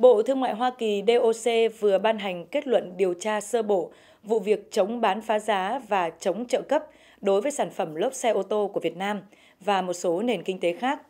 Bộ Thương mại Hoa Kỳ DOC vừa ban hành kết luận điều tra sơ bộ vụ việc chống bán phá giá và chống trợ cấp đối với sản phẩm lốp xe ô tô của Việt Nam và một số nền kinh tế khác.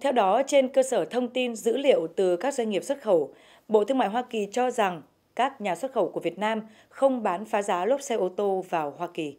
Theo đó, trên cơ sở thông tin dữ liệu từ các doanh nghiệp xuất khẩu, Bộ Thương mại Hoa Kỳ cho rằng các nhà xuất khẩu của Việt Nam không bán phá giá lốp xe ô tô vào Hoa Kỳ.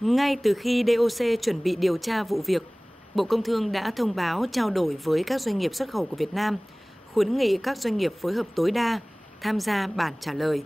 Ngay từ khi DOC chuẩn bị điều tra vụ việc, Bộ Công Thương đã thông báo trao đổi với các doanh nghiệp xuất khẩu của Việt Nam, khuyến nghị các doanh nghiệp phối hợp tối đa, tham gia bản trả lời.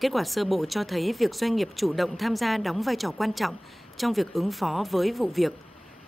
Kết quả sơ bộ cho thấy việc doanh nghiệp chủ động tham gia đóng vai trò quan trọng trong việc ứng phó với vụ việc.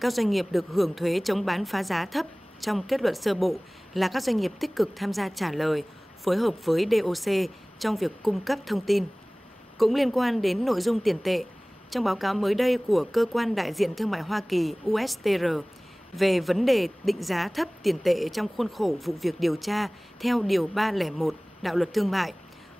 Các doanh nghiệp được hưởng thuế chống bán phá giá thấp trong kết luận sơ bộ là các doanh nghiệp tích cực tham gia trả lời, phối hợp với DOC trong việc cung cấp thông tin. Cũng liên quan đến nội dung tiền tệ, trong báo cáo mới đây của Cơ quan Đại diện Thương mại Hoa Kỳ USTR về vấn đề định giá thấp tiền tệ trong khuôn khổ vụ việc điều tra theo Điều 301 Đạo luật Thương mại,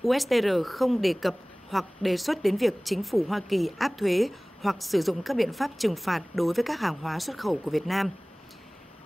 USTR không đề cập hoặc đề xuất đến việc chính phủ Hoa Kỳ áp thuế hoặc sử dụng các biện pháp trừng phạt đối với các hàng hóa xuất khẩu của Việt Nam.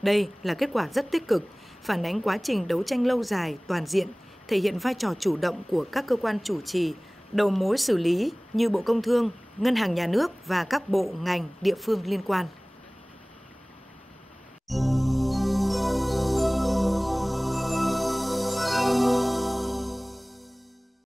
Đây là kết quả rất tích cực, phản ánh quá trình đấu tranh lâu dài, toàn diện, thể hiện vai trò chủ động của các cơ quan chủ trì, đầu mối xử lý như Bộ Công Thương, Ngân hàng Nhà nước và các bộ ngành địa phương liên quan.